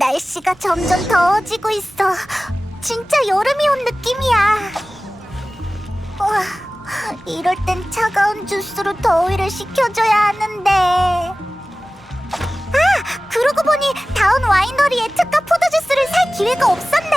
날씨가 점점 더워지고 있어. 진짜 여름이 온 느낌이야. 와, 이럴 땐 차가운 주스로 더위를 식혀줘야 하는데. 아, 그러고 보니 다운 와이너리에 특가 포도 주스를 살 기회가 없었네.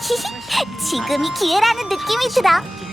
지금이 기회라는 느낌이 들어.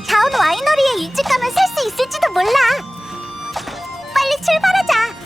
다운 와이너리에 일찍 가면 살 수 있을지도 몰라. 빨리 출발하자.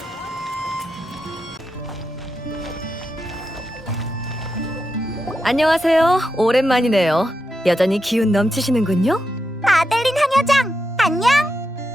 안녕하세요. 오랜만이네요. 여전히 기운 넘치시는군요. 아델린 한 여장, 안녕.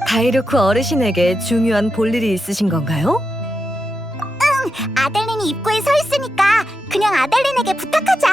다이루크 어르신에게 중요한 볼일이 있으신 건가요? 아델린이 입구에 서 있으니까 그냥 아델린에게 부탁하자.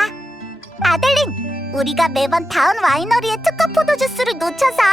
아델린, 우리가 매번 다운 와이너리의 특허 포도 주스를 놓쳐서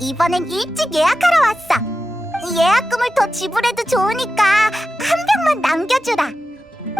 이번엔 일찍 예약하러 왔어. 예약금을 더 지불해도 좋으니까 한 병만 남겨주라.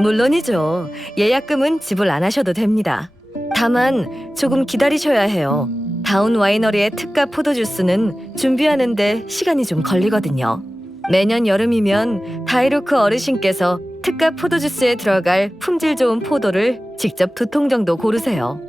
물론이죠. 예약금은 지불 안 하셔도 됩니다. 다만 조금 기다리셔야 해요. 다운 와이너리의 특가 포도 주스는 준비하는데 시간이 좀 걸리거든요. 매년 여름이면 다이루크 어르신께서 특가 포도 주스에 들어갈 품질 좋은 포도를 직접 두 통 정도 고르세요.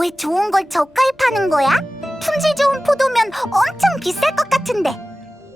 왜 좋은 걸 저가에 파는 거야? 품질 좋은 포도면 엄청 비쌀 것 같은데.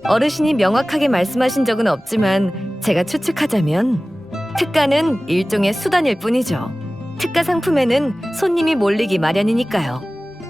어르신이 명확하게 말씀하신 적은 없지만 제가 추측하자면 특가는 일종의 수단일 뿐이죠. 특가 상품에는 손님이 몰리기 마련이니까요.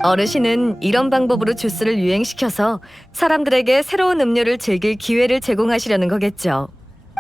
어르신은 이런 방법으로 주스를 유행시켜서 사람들에게 새로운 음료를 즐길 기회를 제공하시려는 거겠죠.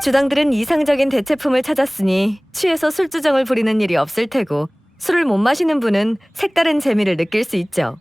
주당들은 이상적인 대체품을 찾았으니 취해서 술주정을 부리는 일이 없을 테고 술을 못 마시는 분은 색다른 재미를 느낄 수 있죠.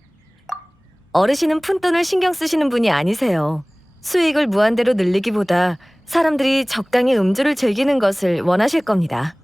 어르신은 푼돈을 신경 쓰시는 분이 아니세요. 수익을 무한대로 늘리기보다 사람들이 적당히 음주를 즐기는 것을 원하실 겁니다.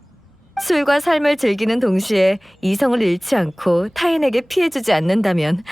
술과 삶을 즐기는 동시에 이성을 잃지 않고 타인에게 피해주지 않는다면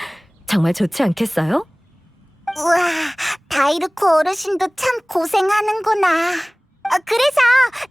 정말 좋지 않겠어요? 우와, 다이루크 어르신도 참 고생하는구나. 아, 그래서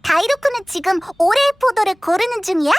다이루크는 지금 올해의 포도를 고르는 중이야?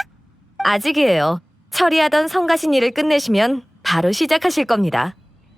아직이에요. 처리하던 성가신 일을 끝내시면 바로 시작하실 겁니다.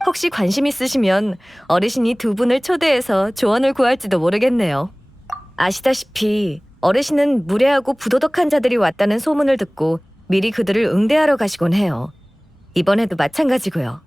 혹시 관심 있으시면 어르신이 두 분을 초대해서 조언을 구할지도 모르겠네요. 아시다시피 어르신은 무례하고 부도덕한 자들이 왔다는 소문을 듣고 미리 그들을 응대하러 가시곤 해요. 이번에도 마찬가지고요.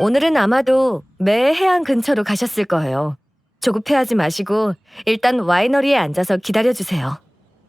오늘은 아마도 매 해안 근처로 가셨을 거예요. 조급해하지 마시고 일단 와이너리에 앉아서 기다려주세요.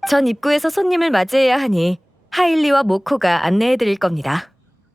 전 입구에서 손님을 맞이해야 하니 하일리와 모코가 안내해 드릴 겁니다.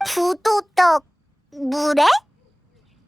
부도덕 물에?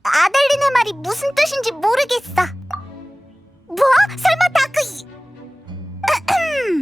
아델린의 말이 무슨 뜻인지 모르겠어. 뭐? 설마 다크 이...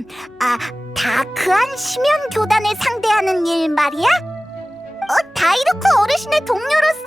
아, 다크한 심연 교단을 상대하는 일 말이야? 어, 다이루크 어르신의 동료로서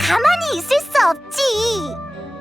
가만히 있을 수 없지.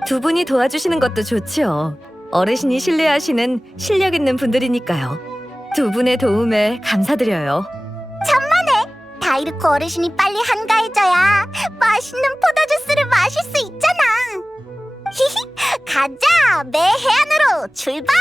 두 분이 도와주시는 것도 좋지요. 어르신이 신뢰하시는 실력 있는 분들이니까요. 두 분의 도움에 감사드려요. 다이루크 어르신이 빨리 한가해져야 맛있는 포도주스를 마실 수 있잖아. 히히, 가자, 매 해안으로 출발.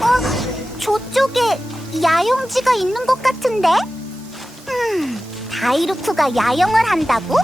어, 저쪽에 야영지가 있는 것 같은데? 음, 다이루크가 야영을 한다고?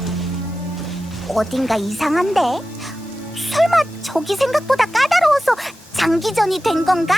어딘가 이상한데? 설마 저기 생각보다 까다로워서 장기전이 된 건가?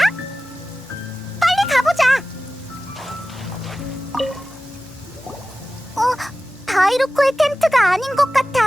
빨리 가보자. 다이루코의 텐트가 아닌 것 같아.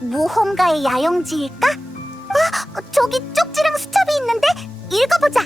모험가의 야영지일까? 어, 저기 쪽지랑 수첩이 있는데 읽어보자.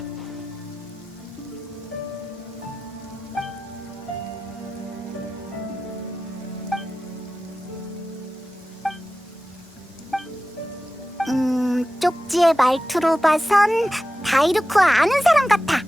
음, 쪽지의 말투로 봐선 다이루코와 아는 사람 같아.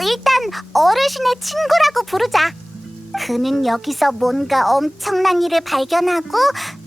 일단 어르신의 친구라고 부르자. 그는 여기서 뭔가 엄청난 일을 발견하고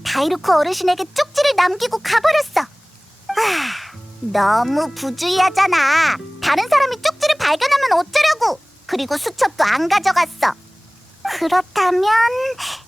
다이루크 어르신에게 쪽지를 남기고 가버렸어. 아, 너무 부주의하잖아. 다른 사람이 쪽지를 발견하면 어쩌려고? 그리고 수첩도 안 가져갔어. 그렇다면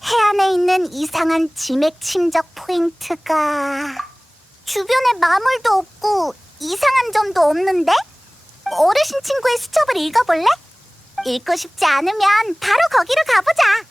해안에 있는 이상한 지맥 침적 포인트가 주변에 마물도 없고 이상한 점도 없는데? 어르신 친구의 수첩을 읽어볼래? 읽고 싶지 않으면 바로 거기로 가보자.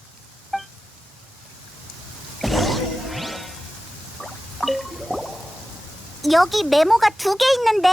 여기 메모가 두 개 있는데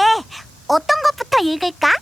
어떤 것부터 읽을까?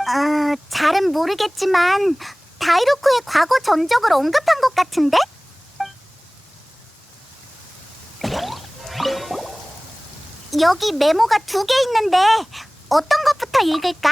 어, 잘은 모르겠지만 다이로크의 과거 전적을 언급한 것 같은데? 여기 메모가 두 개 있는데 어떤 것부터 읽을까?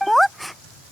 어?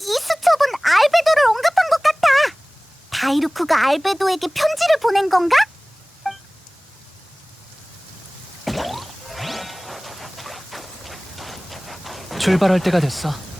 이 수첩은 알베도를 언급한 것 같아. 다이루크가 알베도에게 편지를 보낸 건가? 출발할 때가 됐어. 어,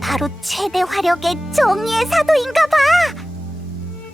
바로 최대 화력의 정의의 사도인가 봐.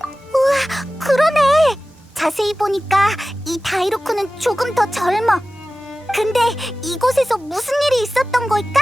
우와, 그러네. 자세히 보니까 이 다이루크는 조금 더 젊어. 근데 이곳에서 무슨 일이 있었던 걸까?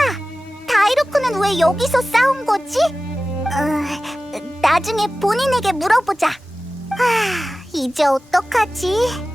다이루크는 왜 여기서 싸운 거지? 어, 나중에 본인에게 물어보자. 아, 이제 어떡하지?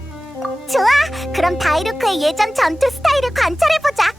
좋아, 그럼 다이루크의 예전 전투 스타일을 관찰해보자.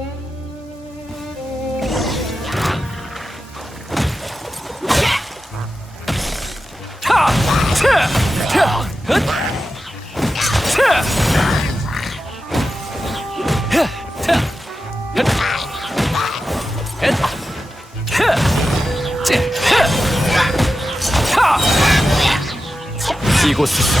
이곳에서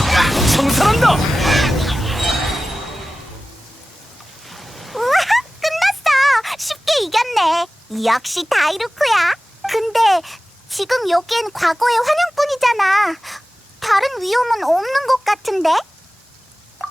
청산한다! 우와, 끝났어! 쉽게 이겼네. 역시 다이루크야. 근데 지금 여기엔 과거의 환영뿐이잖아. 다른 위험은 없는 것 같은데?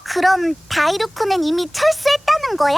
그럼 다이루크는 이미 철수했다는 거야?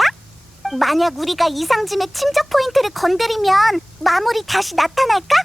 만약 우리가 이상짐의 침적 포인트를 건드리면 마물이 다시 나타날까?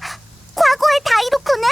과거의 다이루크는?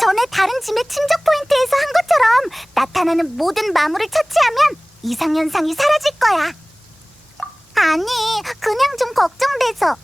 전에 다른 짐의 침적 포인트에서 한 것처럼 나타나는 모든 마물을 처치하면 이상현상이 사라질 거야. 아니, 그냥 좀 걱정돼서.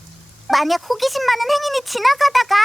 만약 호기심 많은 행인이 지나가다가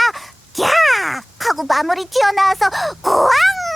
야! 하고 마무리 튀어나와서 고앙!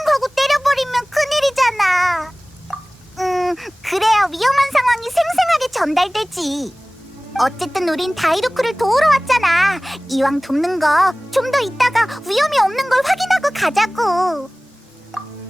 하고 때려버리면 큰일이잖아. 음, 그래야 위험한 상황이 생생하게 전달되지. 어쨌든 우린 다이루크를 도우러 왔잖아. 이왕 돕는 거 좀 더 있다가 위험이 없는 걸 확인하고 가자고.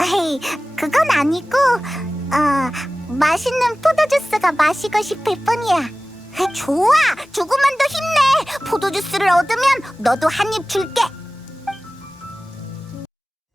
에이, 그건 아니고, 어, 맛있는 포도주스가 마시고 싶을 뿐이야. 좋아, 조금만 더 힘내. 포도주스를 얻으면 너도 한 입 줄게.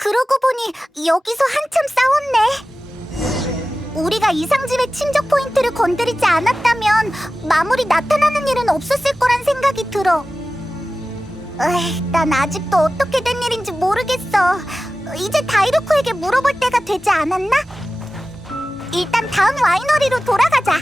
그러고 보니 여기서 한참 싸웠네. 우리가 이상집의 침적 포인트를 건드리지 않았다면 마무리 나타나는 일은 없었을 거란 생각이 들어. 에이, 난 아직도 어떻게 된 일인지 모르겠어. 이제 다이루코에게 물어볼 때가 되지 않았나? 일단 다음 와이너리로 돌아가자.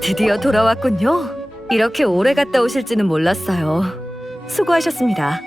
드디어 돌아왔군요. 이렇게 오래 갔다 오실지는 몰랐어요. 수고하셨습니다.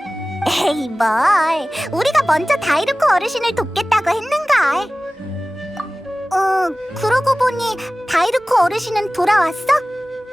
에이 뭘 우리가 먼저 다이루코 어르신을 돕겠다고 했는걸 어 그러고 보니 다이루코 어르신은 돌아왔어?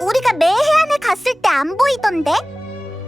우리가 매 해안에 갔을 때 안 보이던데?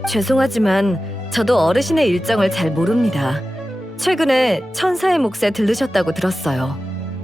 죄송하지만 저도 어르신의 일정을 잘 모릅니다. 최근에 천사의 몫에 들르셨다고 들었어요.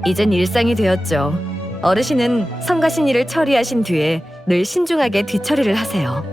이젠 일상이 되었죠. 어르신은 성가신 일을 처리하신 뒤에 늘 신중하게 뒤처리를 하세요.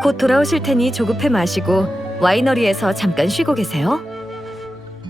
곧 돌아오실 테니 조급해 마시고 와이너리에서 잠깐 쉬고 계세요.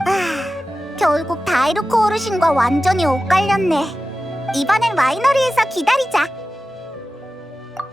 아 결국 다이루코 어르신과 완전히 엇갈렸네 이번엔 와이너리에서 기다리자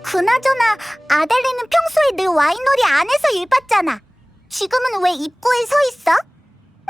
그나저나 아델리는 평소에 늘 와이너리 안에서 일 봤잖아 지금은 왜 입구에 서 있어?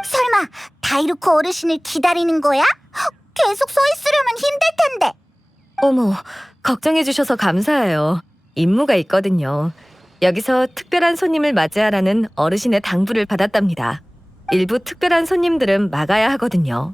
설마 다이루코 어르신을 기다리는 거야? 계속 서 있으려면 힘들 텐데 어머, 걱정해 주셔서 감사해요. 임무가 있거든요. 여기서 특별한 손님을 맞이하라는 어르신의 당부를 받았답니다. 일부 특별한 손님들은 막아야 하거든요.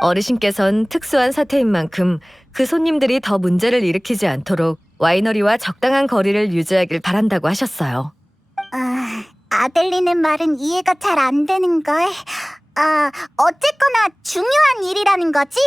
어르신께선 특수한 사태인 만큼 그 손님들이 더 문제를 일으키지 않도록 와이너리와 적당한 거리를 유지하길 바란다고 하셨어요. 아, 아델리는 말은 이해가 잘 안 되는 걸. 아, 어쨌거나 중요한 일이라는 거지?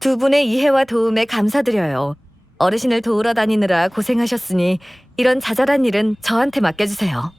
두 분의 이해와 도움에 감사드려요. 어르신을 도우러 다니느라 고생하셨으니 이런 자잘한 일은 저한테 맡겨주세요.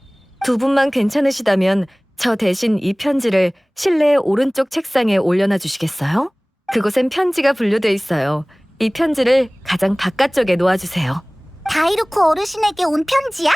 두 분만 괜찮으시다면 저 대신 이 편지를 실내의 오른쪽 책상에 올려놔 주시겠어요? 그곳엔 편지가 분류돼 있어요. 이 편지를 가장 바깥쪽에 놓아주세요. 다이루코 어르신에게 온 편지야?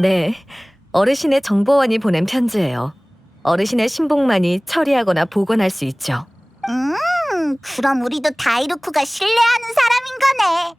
네, 어르신의 정보원이 보낸 편지예요. 어르신의 신복만이 처리하거나 복원할 수 있죠. 음, 그럼 우리도 다이루코가 신뢰하는 사람인 거네.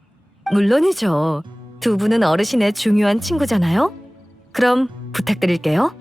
물론이죠. 두 분은 어르신의 중요한 친구잖아요. 그럼 부탁드릴게요.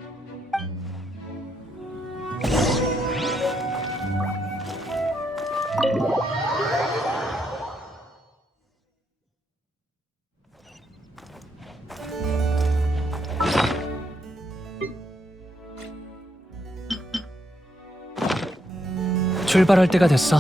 출발할 때가 됐어.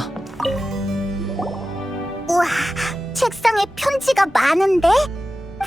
우와, 책상에 편지가 많은데?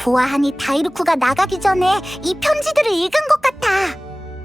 보아하니 다이루쿠가 나가기 전에 이 편지들을 읽은 것 같아.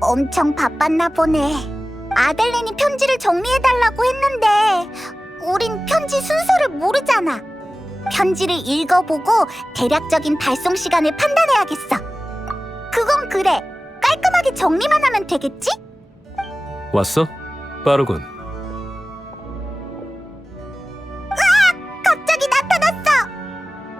엄청 바빴나 보네. 아델린이 편지를 정리해달라고 했는데, 우린 편지 순서를 모르잖아. 편지를 읽어보고 대략적인 발송 시간을 판단해야겠어. 그건 그래. 깔끔하게 정리만 하면 되겠지? 왔어? 빠르군.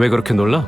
왜 그렇게 놀라?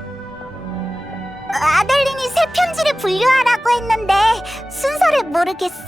아델린이 새 편지를 분류하라고 했는데 순서를 모르겠어.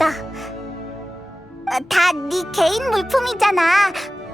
다 네 개인 물품이잖아.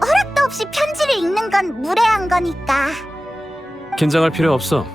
허락도 없이 편지를 읽는 건 무례한 거니까. 긴장할 필요 없어.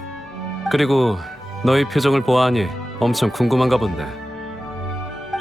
그리고 너희 표정을 보아하니 엄청 궁금한가 본데.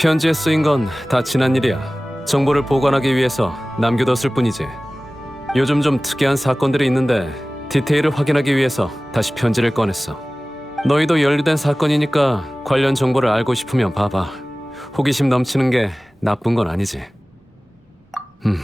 편지에 쓰인 건 다 지난 일이야. 정보를 보관하기 위해서 남겨뒀을 뿐이지. 요즘 좀 특이한 사건들이 있는데 디테일을 확인하기 위해서 다시 편지를 꺼냈어. 너희도 연루된 사건이니까 관련 정보를 알고 싶으면 봐봐. 호기심 넘치는 게 나쁜 건 아니지. 음,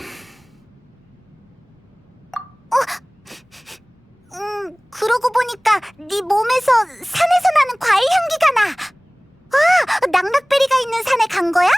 그러고 보니까 네 몸에서 산에서 나는 과일 향기가 나. 아, 낙낙베리가 있는 산에 간 거야?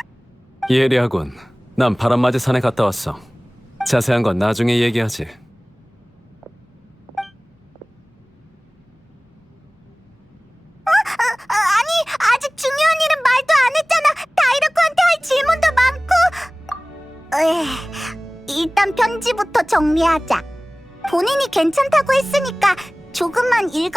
예리하군. 난 바람맞이 산에 갔다 왔어. 자세한 건 나중에 얘기하지.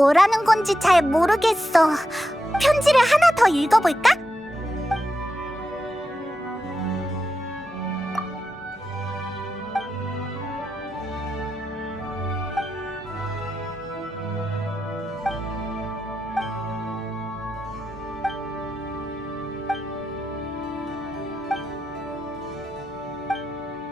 뭐라는 건지 잘 모르겠어. 편지를 하나 더 읽어볼까?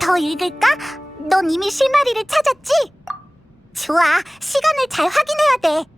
더 읽을까? 넌 이미 실마리를 찾았지? 좋아, 시간을 잘 확인해야 돼.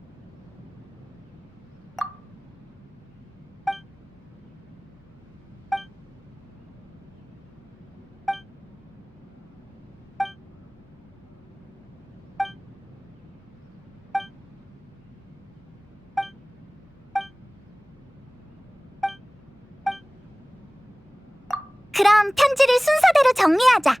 그럼 편지를 순서대로 정리하자.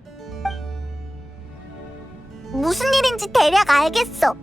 무슨 일인지 대략 알겠어.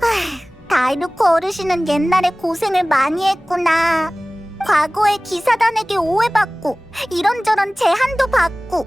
하, 다이루코 어르신은 옛날에 고생을 많이 했구나. 과거에 기사단에게 오해받고 이런저런 제한도 받고.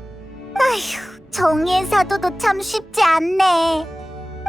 아휴, 정의의 사도도 참 쉽지 않네.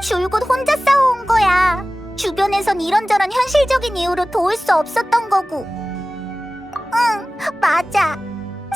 줄곧 혼자 싸워온 거야. 주변에선 이런저런 현실적인 이유로 도울 수 없었던 거고. 응, 맞아.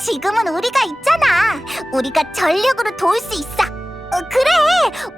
지금은 우리가 있잖아. 우리가 전력으로 도울 수 있어. 어, 그래,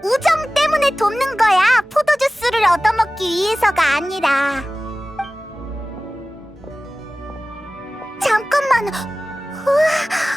우정 때문에 돕는 거야. 포도주스를 얻어먹기 위해서가 아니라. 잠깐만. 우와.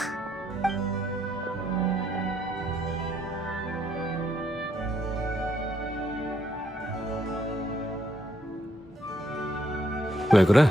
왜 그래?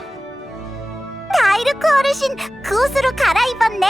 다이루크 어르신 그 옷으로 갈아입었네.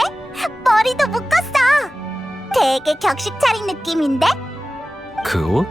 머리도 묶었어. 되게 격식 차린 느낌인데? 그 옷?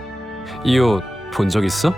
이 옷 본 적 있어?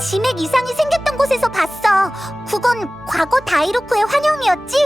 치맥 이상이 생겼던 곳에서 봤어. 그건 과거 다이루크의 환영이었지?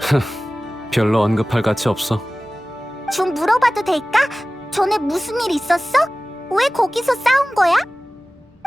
별로 언급할 가치 없어. 좀 물어봐도 될까? 전에 무슨 일 있었어? 왜 거기서 싸운 거야?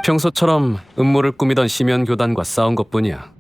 평소처럼 음모를 꾸미던 시면 교단과 싸운 것뿐이야.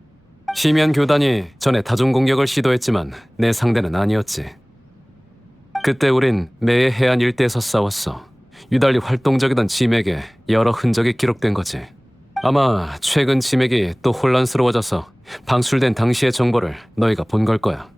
시면 교단이 전에 다중 공격을 시도했지만 내 상대는 아니었지. 그때 우린 매해 해안 일대에서 싸웠어. 유달리 활동적이던 짐에게 여러 흔적이 기록된 거지. 아마 최근 짐에게 또 혼란스러워져서 방출된 당시의 정보를 너희가 본 걸 거야.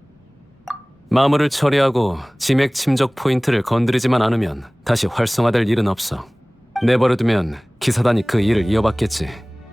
마물을 처리하고 지맥 침적 포인트를 건드리지만 않으면 다시 활성화될 일은 없어. 내버려두면 기사단이 그 일을 이어받겠지.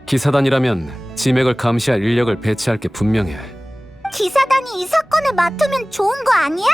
기사단이라면 지맥을 감시할 인력을 배치할 게 분명해. 기사단이 이 사건을 맡으면 좋은 거 아니야?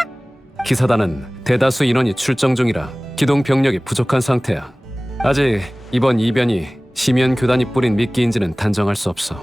기사단은 대다수 인원이 출정 중이라 기동 병력이 부족한 상태야. 아직 이번 이변이 시면 교단이 뿌린 미끼인지는 단정할 수 없어.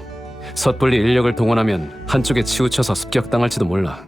섣불리 인력을 동원하면 한쪽에 치우쳐서 습격당할지도 몰라.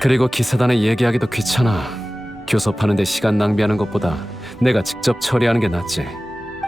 그리고 기사단에 얘기하기도 귀찮아. 교섭하는데 시간 낭비하는 것보다 내가 직접 처리하는 게 낫지.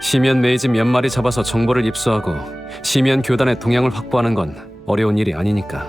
시면 메이지 몇 마리 잡아서 정보를 입수하고 시면 교단의 동향을 확보하는 건 어려운 일이 아니니까.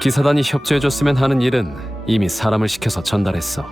기사단이 협조해줬으면 하는 일은 이미 사람을 시켜서 전달했어.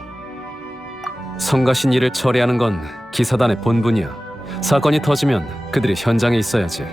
성가신 일을 처리하는 건 기사단의 본분이야. 사건이 터지면 그들이 현장에 있어야지.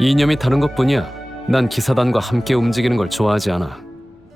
이념이 다른 것뿐이야. 난 기사단과 함께 움직이는 걸 좋아하지 않아.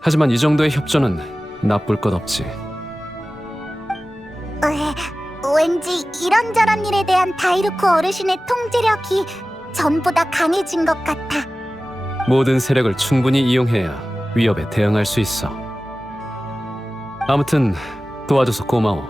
하지만 이 정도의 협조는 나쁠 것 없지. 왜, 왠지 이런저런 일에 대한 다이루크 어르신의 통제력이 전보다 강해진 것 같아. 모든 세력을 충분히 이용해야 위협에 대응할 수 있어. 아무튼 도와줘서 고마워.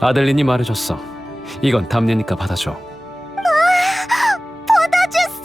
아델린이 말해줬어. 이건 담례니까 받아줘. 포도주스!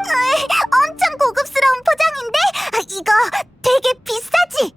으이, 엄청 고급스러운 포장인데 아, 이거 되게 비싸지?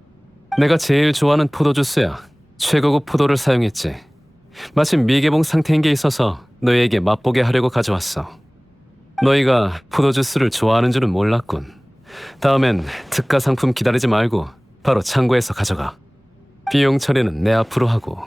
내가 제일 좋아하는 포도 주스야. 최고급 포도를 사용했지. 마침 미개봉 상태인 게 있어서 너희에게 맛보게 하려고 가져왔어. 너희가 포도 주스를 좋아하는 줄은 몰랐군. 다음엔 특가 상품 기다리지 말고 바로 창고에서 가져가. 비용 처리는 내 앞으로 하고.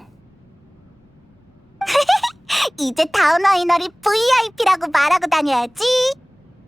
이제 다운 와이너리 VIP라고 말하고 다녀야지.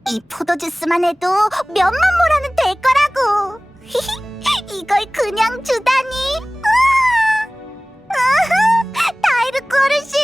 이 포도주스만 해도 몇만 모라는 될 거라고. 이걸 그냥 주다니. 우와! 다이루크 어르신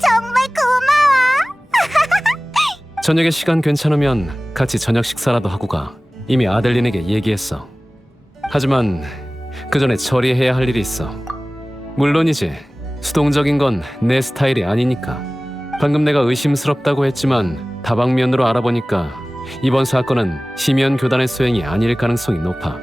정말 고마워. 저녁에 시간 괜찮으면 같이 저녁 식사라도 하고 가. 이미 아델린에게 얘기했어. 하지만 그 전에 처리해야 할 일이 있어. 물론이지. 수동적인 건 내 스타일이 아니니까. 방금 내가 의심스럽다고 했지만 다방면으로 알아보니까 이번 사건은 심연 교단의 수행이 아닐 가능성이 높아.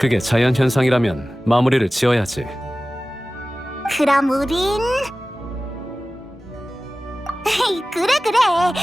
그게 자연 현상이라면 마무리를 지어야지. 그럼 우린 그래 그래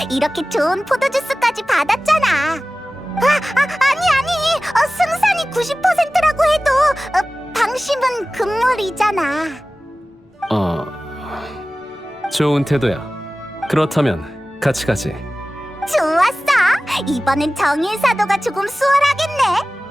이렇게 좋은 포도주스까지 받았잖아. 아, 아 아니 아니 어, 승산이 90%라고 해도 어, 방심은 금물이잖아. 어, 좋은 태도야. 그렇다면 같이 가지. 좋았어. 이번엔 정의의 사도가 조금 수월하겠네.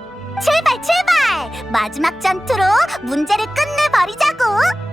출발 출발. 마지막 전투로 문제를 끝내버리자고.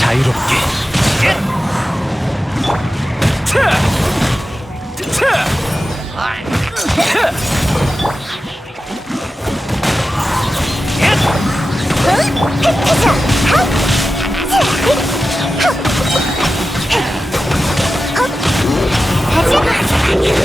자유롭게.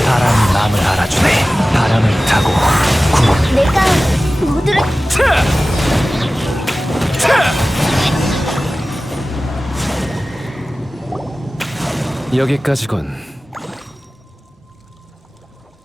바람이 마음을 알아주네. 바람을 타고 구름. 내가 모두를 여기까지군.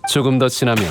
조금 더 지나면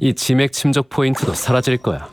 이 지맥 침적 포인트도 사라질 거야.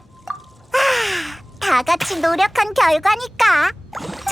아, 다 같이 노력한 결과니까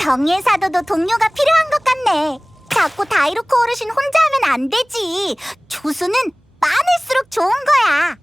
정예 사도도 동료가 필요한 것 같네 자꾸 다이로코 어르신 혼자 하면 안 되지 조수는 많을수록 좋은 거야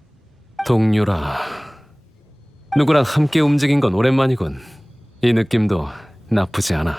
동료라. 누구랑 함께 움직인 건 오랜만이군. 이 느낌도 나쁘지 않아.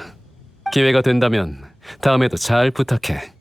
기회가 된다면 다음에도 잘 부탁해.